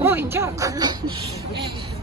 Ой, дякую.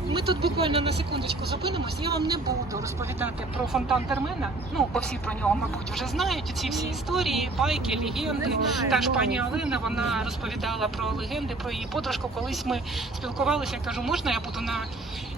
Ми тут буквально на секундочку зупинимось. Я вам не буду розповідати про фонтан Термена. Ну, бо всі про нього, мабуть, вже знають. Ці всі історії, байки, легенди. Та ж пані Олена вона розповідала про легенди, про її подружку. Колись ми спілкувалися. Я кажу, можна я буду на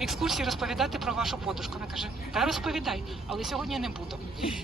екскурсії розповідати про вашу подружку? Вона каже, та розповідай, але сьогодні не буду.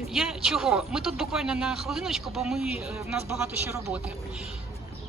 Я чого? Ми тут буквально на хвилиночку, бо ми е, в нас багато ще роботи.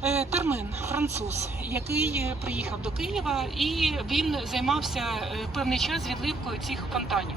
Е, Термен, француз, який е, приїхав до Києва, і він займався е, певний час відливкою цих фонтанів.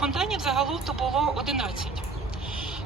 Фонтанів загалом то було 11.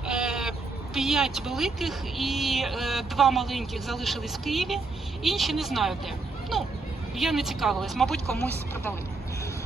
Е, П'ять великих і два маленьких залишились в Києві, інші не знаю де. Ну, я не цікавилась, мабуть, комусь продали.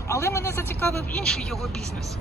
Але мене зацікавив інший його бізнес.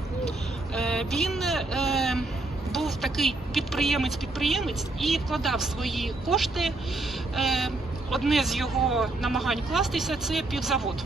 Він такий підприємець-підприємець і вкладав свої кошти. Е, Одне з його намагань вкластися це півзавод.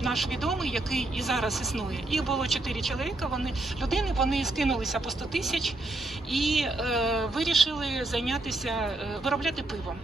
Наш відомий, який і зараз існує. Їх було чотири чоловіка. Вони людини, вони скинулися по 100 тисяч і е, вирішили зайнятися е, виробляти пиво.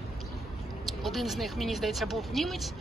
Один з них, мені здається, був німець,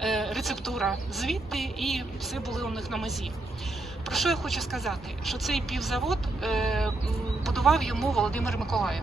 е, рецептура звідти, і все були у них на мазі. Про що я хочу сказати? Що цей півзавод е, м, йому Володимир Миколаїв.